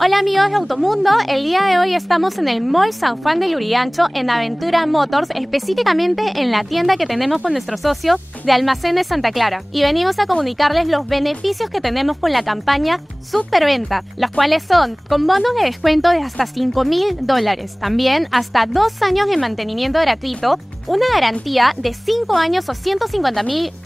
Hola amigos de Automundo, el día de hoy estamos en el Mall San Juan de Lurigancho en Aventura Motors, específicamente en la tienda que tenemos con nuestro socio de Almacenes Santa Clara. Y venimos a comunicarles los beneficios que tenemos con la campaña Superventa, los cuales son con bonos de descuento de hasta 5 mil dólares, también hasta dos años de mantenimiento gratuito, una garantía de 5 años o 150 mil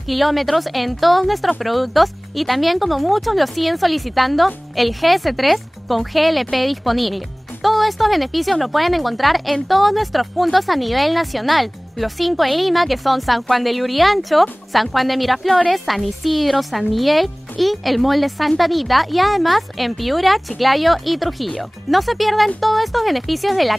kilómetros en todos nuestros productos y también como muchos lo siguen solicitando el GS3 con GLP disponible. Todos estos beneficios lo pueden encontrar en todos nuestros puntos a nivel nacional. Los cinco en Lima, que son San Juan de Lurigancho, San Juan de Miraflores, San Isidro, San Miguel y el Molde Santa Anita, y además en Piura, Chiclayo y Trujillo. No se pierdan todos estos beneficios de la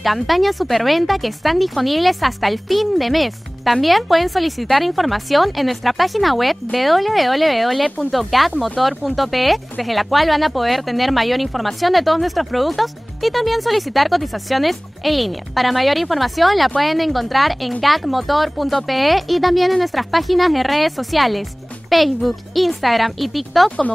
campaña Superventa que están disponibles hasta el fin de mes. También pueden solicitar información en nuestra página web www.gagmotor.pe, desde la cual van a poder tener mayor información de todos nuestros productos y también solicitar cotizaciones en línea. Para mayor información la pueden encontrar en gagmotor.pe y también en nuestras páginas de redes sociales, Facebook, Instagram y TikTok como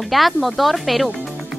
Gagmotor Perú.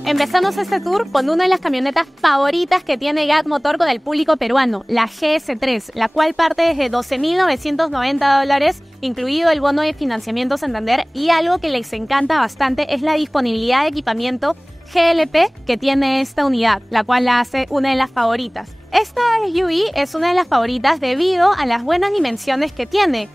Empezamos este tour con una de las camionetas favoritas que tiene GAT Motor con el público peruano, la GS3, la cual parte desde 12.990 dólares, incluido el bono de financiamiento Santander, y algo que les encanta bastante es la disponibilidad de equipamiento GLP que tiene esta unidad, la cual la hace una de las favoritas. Esta SUV es una de las favoritas debido a las buenas dimensiones que tiene,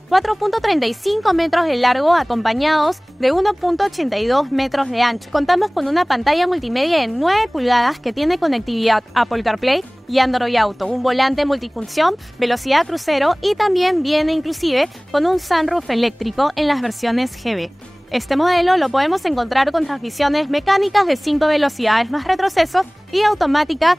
4.35 metros de largo acompañados de 1.82 metros de ancho. Contamos con una pantalla multimedia de 9 pulgadas que tiene conectividad Apple CarPlay y Android Auto, un volante multifunción, velocidad crucero y también viene inclusive con un sunroof eléctrico en las versiones GB. Este modelo lo podemos encontrar con transmisiones mecánicas de 5 velocidades más retroceso y automática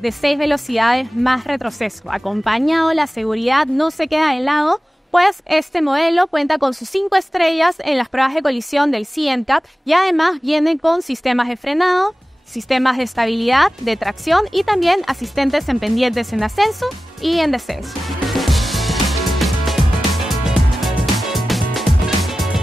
de 6 velocidades más retroceso. Acompañado, la seguridad no se queda de lado, pues este modelo cuenta con sus 5 estrellas en las pruebas de colisión del CNCAP y además viene con sistemas de frenado, sistemas de estabilidad, de tracción y también asistentes en pendientes en ascenso y en descenso.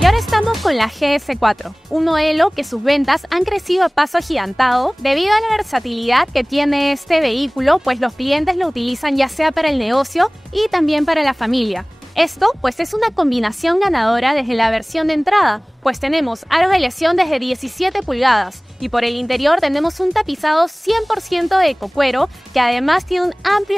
Ahora estamos con la GS4, un modelo que sus ventas han crecido a paso agigantado debido a la versatilidad que tiene este vehículo, pues los clientes lo utilizan ya sea para el negocio y también para la familia. Esto pues es una combinación ganadora desde la versión de entrada, pues tenemos aros de lesión desde 17 pulgadas y por el interior tenemos un tapizado 100% de ecocuero que además tiene un amplio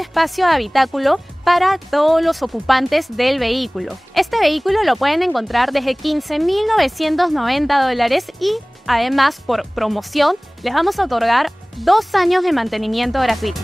espacio de habitáculo para todos los ocupantes del vehículo. Este vehículo lo pueden encontrar desde 15.990 dólares y además por promoción les vamos a otorgar dos años de mantenimiento gratuito.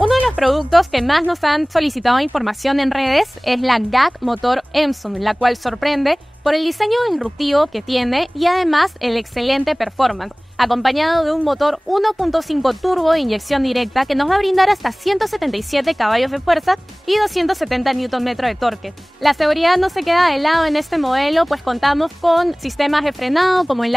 Uno de los productos que más nos han solicitado información en redes es la GAC Motor Emson, la cual sorprende por el diseño disruptivo que tiene y además el excelente performance acompañado de un motor 1.5 turbo de inyección directa que nos va a brindar hasta 177 caballos de fuerza y 270 Nm de torque. La seguridad no se queda de lado en este modelo, pues contamos con sistemas de frenado como el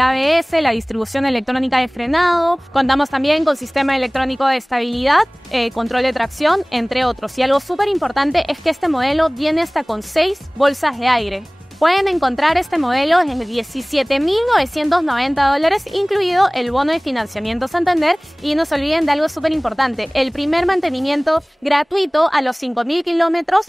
ABS, la distribución electrónica de frenado, contamos también con sistema electrónico de estabilidad, eh, control de tracción, entre otros. Y algo súper importante es que este modelo viene hasta con 6 bolsas de aire. Pueden encontrar este modelo en 17.990 dólares, incluido el bono de financiamiento Santander. Y no se olviden de algo súper importante, el primer mantenimiento gratuito a los 5.000 kilómetros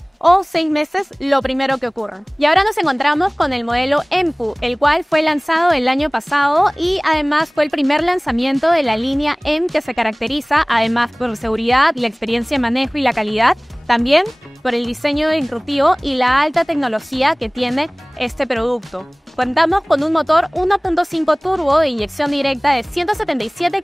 o 6 meses, lo primero que ocurra. Y ahora nos encontramos con el modelo EMPU, el cual fue lanzado el año pasado y además fue el primer lanzamiento de la línea M que se caracteriza además por seguridad, la experiencia de manejo y la calidad también por el diseño disruptivo y la alta tecnología que tiene este producto. Contamos con un motor 1.5 turbo de inyección directa de 177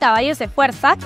caballos de fuerza.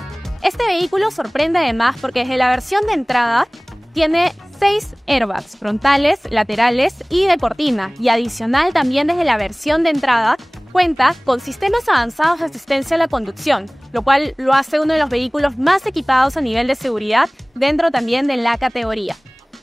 Este vehículo sorprende además porque desde la versión de entrada tiene 6 airbags frontales, laterales y de cortina y adicional también desde la versión de entrada cuenta con sistemas avanzados de asistencia a la conducción, lo cual lo hace uno de los vehículos más equipados a nivel de seguridad dentro también de la categoría.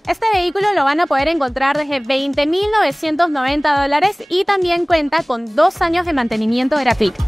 Este vehículo lo van a poder encontrar desde 20.990 dólares y también cuenta con dos años de mantenimiento gratuito.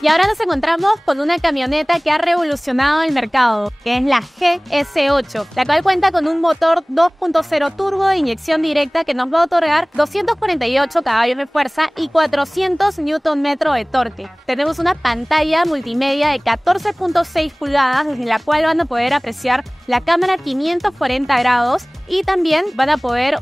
Y ahora nos encontramos con una camioneta que ha revolucionado el mercado, que es la GS8, la cual cuenta con un motor 2.0 turbo de inyección directa que nos va a otorgar 248 caballos de fuerza y 400 Nm de torque. Tenemos una pantalla multimedia de 14.6 pulgadas desde la cual van a poder apreciar la cámara 540 grados y también van a poder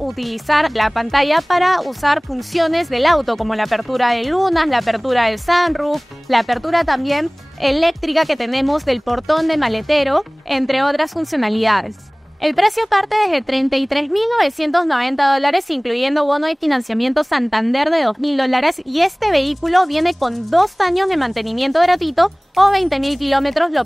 utilizar la pantalla para usar funciones del auto como la apertura de lunas, la apertura del sunroof, la apertura también eléctrica que tenemos del portón de maletero, entre otras funcionalidades. El precio parte desde 33.990 dólares, incluyendo bono de financiamiento Santander de 2.000 dólares, y este vehículo viene con dos años de mantenimiento gratuito o 20.000 kilómetros lo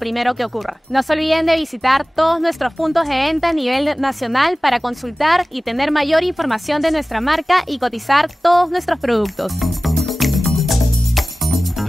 primero que ocurra. No se olviden de visitar todos nuestros puntos de venta a nivel nacional para consultar y tener mayor información de nuestra marca y cotizar todos nuestros productos.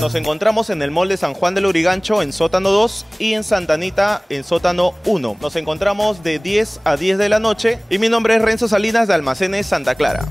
Nos encontramos en el Mall de San Juan del Urigancho en sótano 2 y en Santa Anita en sótano 1. Nos encontramos de 10 a 10 de la noche y mi nombre es Renzo Salinas de Almacenes Santa Clara.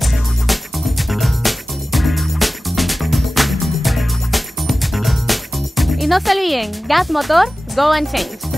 Y no se olviden, Gas Motor, Go and Change.